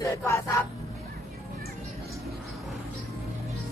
สริกว่าทรัพย์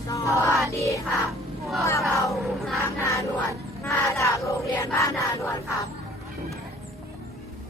สวัสดีค่ะ พวกเราอุณักนาดวน มาจากโรงเรียนบ้านนาดวนค่ะ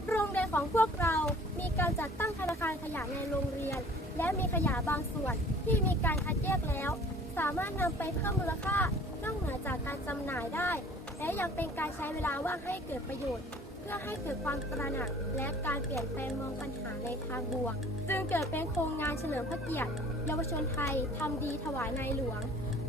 โรงเรียนของพวกเรามีการจัดตั้งธนาคารขยะในโรงเรียน และมีขยะบางส่วนที่มีการคัดแยกแล้ว สามารถนำไปเพิ่มมูลค่านอกเหนือจากการจำหน่ายได้ และยังเป็นการใช้เวลาว่างให้เกิดประโยชน์ พื่อให้เกิดความตระหนักและการเปลี่ยนแปลงมองปัญหาในทางบวก จึงเกิดเป็นโครงงานเฉลิมพระเกียรติเยาวชนไทยทำดีถวายในหลวง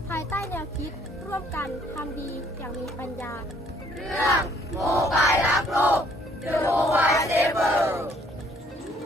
ภายใต้แนวคิดร่วมกันทำดีอย่างมีปัญญา เรื่องโมบายรักโลก The Mobile Saver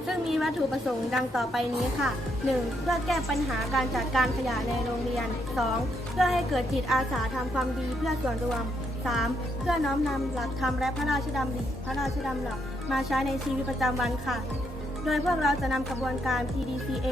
ซึ่งมีวัตถุประสงค์ดังต่อไปนี้ค่ะ 1. เพื่อแก้ปัญหาการจัดการขยะในโรงเรียน 2. เพื่อให้เกิดจิตอาสาทำความดีเพื่อส่วนรวม 3. เพื่อน้อมนำหลักธรรมและพระราชดำริพระราชดำรัสมาใช้ในชีวิตประจำวันค่ะ โดยพวกเราจะนำกระบวนการ PDCA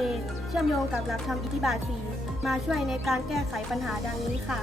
เชื่อมโยงกับหลักธรรมอิทธิบาท4มาช่วยในการแก้ไขปัญหาดังนี้ค่ะ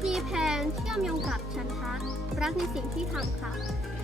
พีแพนเชื่อมโยงกับฉันทะรักในสิ่งที่ทำค่ะ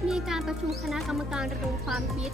มีการประชุมคณะกรรมการระดมความคิด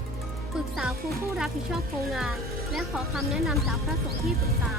ปรึกษาครูผู้รับผิดชอบโครงงาน และขอคำแนะนำจากพระสงฆ์ที่ปรึกษา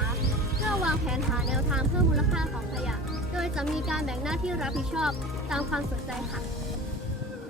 เพื่อวางแผนหาแนวทางเพิ่มมูลค่าของขยะ โดยจะมีการแบ่งหน้าที่รับผิดชอบตามความสนใจค่ะ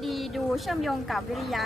ดีดูเชื่อมโยงกับวิริยะ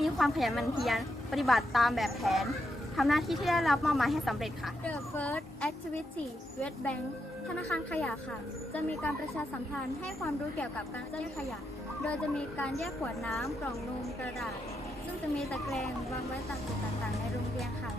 มีความขยันหมั่นเพียรปฏิบัติตามแบบแผนทำหน้าที่ที่ได้รับมอบหมายให้สำเร็จค่ะ The First Activity West Bank ธนาคารขยะค่ะ จะมีการประชาสัมพันธ์ให้ความรู้เกี่ยวกับการแยกขยะ โดยจะมีการแยกขวดน้ำกล่องนมกระดาษ ซึ่งจะมีตะแกรงวางไว้ตามจุดต่างๆในโรงเรียนค่ะ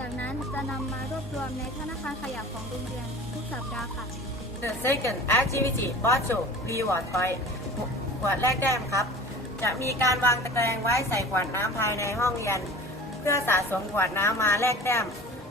จากนั้นจะนำมารวบรวมในธนาคารขยะของโรงเรียนทุกสัปดาห์ค่ะ The second activity bottle reward point ขวดแรกแก้มครับ จะมีการวางตะแกรงไว้ใส่ขวดน้ำภายในห้องเรียน เพื่อสะสมขวดน้ำมาแลกแต้ม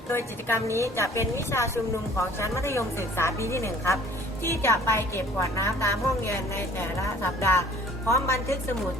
โดยกิจกรรมนี้จะเป็นวิชาชุมนุมของชั้นมัธยมศึกษาปีที่ 1 ครับ ที่จะไปเก็บขวดน้ำตามห้องเรียนในแต่ละสัปดาห์ พร้อมบันทึกสมุด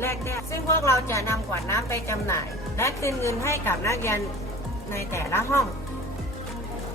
แลกแต้มซึ่งพวกเราจะนำขวดน้ำไปจำหน่าย และคืนเงินให้กับนักเรียน ในแต่ละห้อง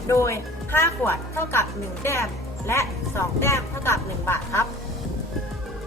โดย 5 ขวดเท่ากับ 1 แต้ม และ 2 แต้มเท่ากับ 1 บาทครับ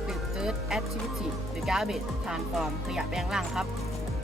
The third activity The garbage transform ขยะแปลงร่างครับ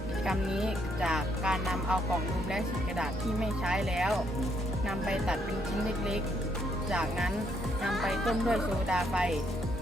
กิจกรรมนี้จากการนำเอากล่องนมและฉีกกระดาษที่ไม่ใช้แล้วนำไปตัดเป็นชิ้นเล็กๆ จากนั้นนำไปต้มด้วยโซดาไฟ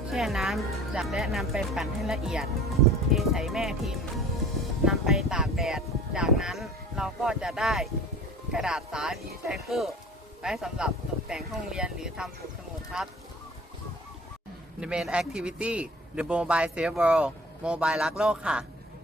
แช่น้ำจากและนำไปปั่นให้ละเอียดเทใส่แม่พิมพ์ นำไปตากแดด จากนั้นเราก็จะได้กระดาษสารีไซเคิลไว้สำหรับตกแต่งห้องเรียนหรือทำปกสมุดครับ The main activity The Mobile Save World Mobile รักโลกค่ะ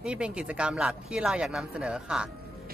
นี่เป็นกิจกรรมหลักที่เราอยากนำเสนอค่ะ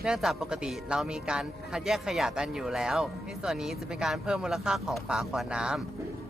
เนื่องจากปกติเรามีการคัดแยกขยะกันอยู่แล้ว ในส่วนนี้จะเป็นการเพิ่มมูลค่าของฝาขวดน้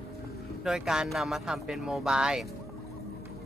ำโดยการนำมาทำเป็นโมบาย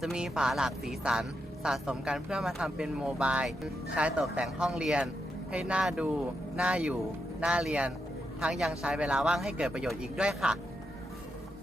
จะมีฝาหลากสีสัน สะสมกันเพื่อมาทำเป็นโมบายใช้ตกแต่งห้องเรียน ให้หน่าดูน่าอยู่น่าเรียน ทั้งยังใช้เวลาว่างให้เกิดประโยชน์อีกด้วยค่ะ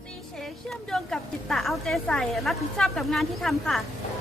ซีเชคเชื่อมโยงกับจิตตะเอาใจใส่ รับผิดชอบกับงานที่ทำค่ะ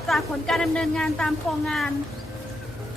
จากผลการดำเนินงานตามโครงงาน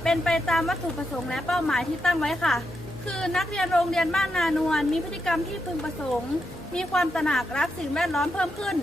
เป็นไปตามวัตถุประสงค์และเป้าหมายที่ตั้งไว้ค่ะ คือนักเรียนโรงเรียนบ้านนานวลมีพฤติกรรมที่พึงประสงค์ มีความตระหนักรักสิ่งแวดล้อมเพิ่มขึ้น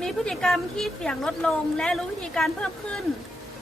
มีพฤติกรรมที่เสี่ยงลดลงและรู้วิธีการเพิ่มขึ้น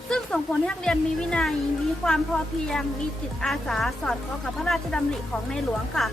ซึ่งส่งผลให้นักเรียนมีวินัย มีความพอเพียง มีจิตอาสาสอดคล้องกับพระราชดำริของในหลวงค่ะ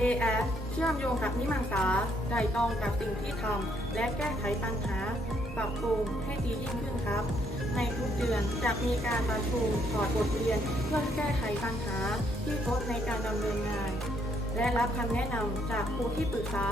AF เชื่อมโยงกับนิมังสาไต่ตรองกับสิ่งที่ทำและแก้ไขปัญหา ปรับปรุงให้ดียิ่งขึ้นครับ ในทุกเดือนจะมีการประชุมถอดบทเรียนเพื่อแก้ไขปัญหาที่พบในการดำเนินงาน และรับคำแนะนำจากครูที่ปรึกษา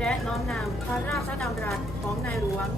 และน้อมนำพระราชดำรัสของในหลวง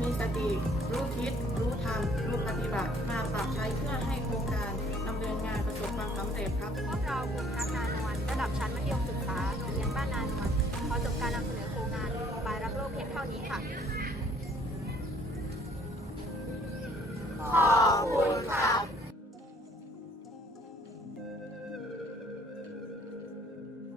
มีสติ รู้คิด รู้ทำรู้ปฏิบัติ มาปรับใช้เพื่อให้โครงการดำเนินงานประสบความสำเร็จครับ พวกเรากลุ่มนักนานวลระดับชั้นมัธยมศึกษาโรงเรียนบ้านนานวันขอจบการนำเสนอโครงงานโมบายรับโลกเพียงเท่านี้ค่ะ